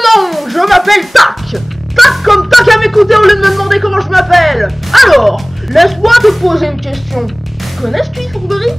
le je m'appelle Tac. Tac comme Tac à m'écouter au lieu de me demander comment je m'appelle. Alors, laisse-moi te poser une question. Tu connais Scully Fourberie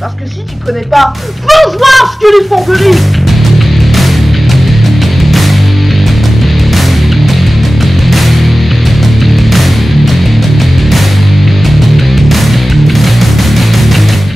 Parce que si tu connais pas, fonce voir Scully Fourberie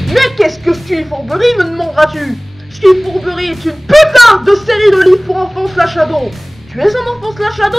Mais qu'est-ce que Scully Fourberie me demanderas-tu? Scully Fourberie est une putain de série de livres pour enfants slash ados. Tu es un enfant slash ado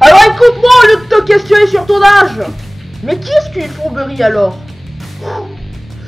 Alors écoute-moi au lieu de te questionner sur ton âge. Mais qui est Scully Fourberie alors?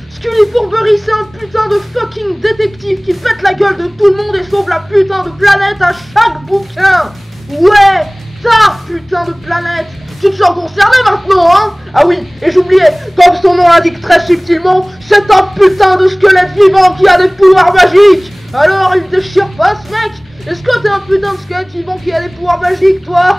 Scully Fourberie c'est un putain de fucking détective qui pète la gueule de tout le monde et sauve la putain de planète à chaque bouquin. Ouais Ta putain de planète tu te sens concerné maintenant, hein Ah oui, et j'oubliais, comme son nom l'indique très subtilement, c'est un putain de squelette vivant qui a des pouvoirs magiques Alors, il déchire pas ce mec Est-ce que t'es un putain de squelette vivant qui a des pouvoirs magiques, toi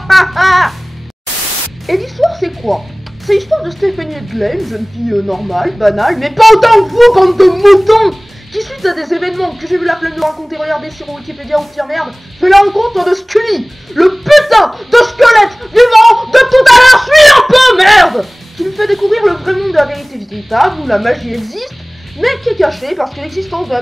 Et l'histoire, c'est quoi C'est l'histoire de Stephanie Glenn, jeune fille euh, normale, banale, mais pas autant que vous, bande de moutons qui suite à des événements que j'ai vu la flemme de raconter, regardez sur Wikipédia ou pire merde, fait la rencontre de Scully, le putain de squelette vivant de tout à l'heure, suis un peu merde Qui lui découvrir le vrai monde de la vérité véritable, où la magie existe, mais qui est caché parce que l'existence de la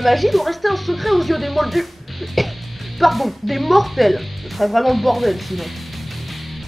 magie doit rester un secret aux yeux des moldus. Pardon, des mortels. Ce serait vraiment le bordel sinon.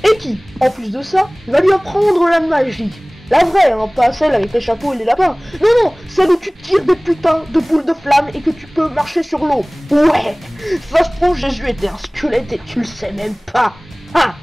Et qui, en plus de ça, va lui apprendre la magie? La vraie, hein, pas celle avec les chapeaux et les lapins. Non, non, celle où tu tires des putains de boules de flammes et que tu peux marcher sur l'eau. Ouais, ça se Jésus était un squelette et tu le sais même pas. Ah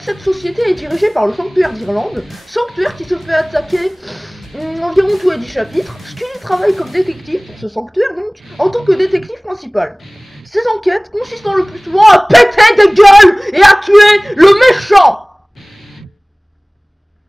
cette société est dirigée par le sanctuaire d'Irlande, sanctuaire qui se fait attaquer hum, environ tous les 10 chapitres. Scully travaille comme détective pour ce sanctuaire donc, en tant que détective principal. Ses enquêtes consistent le plus souvent à péter des gueules et à tuer le méchant.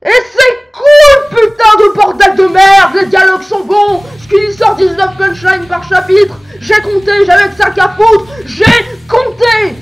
Et c'est cool, putain de bordel de merde Les dialogues sont bons Scully sort 19 punchlines par chapitre J'ai compté, j'avais que ça qu'à J'ai compté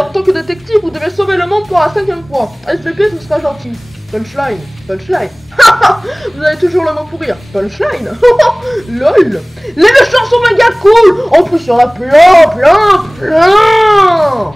En tant que détective, vous devez sauver le monde pour la cinquième fois. SVP, ce sera gentil. Punchline, punchline. vous avez toujours le mot pour rire. Punchline. LOL. Les méchants sont méga cool En plus, il y en a plein, plein, plein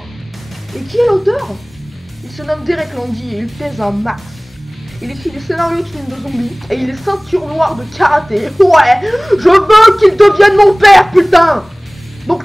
Et qui est l'auteur? Il se nomme Derek Landy et il pèse un max. Il écrit des scénarios de films de zombies et il est ceinture noire de karaté. Ouais, je veux qu'il devienne mon père, putain Donc,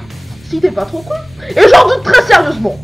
si t'es pas trop con, et très sérieusement,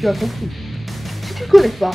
tu as compris. Si tu connais pas,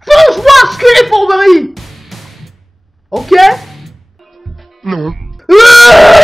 fonce voir ce que les fourberies Ok? Non. Ah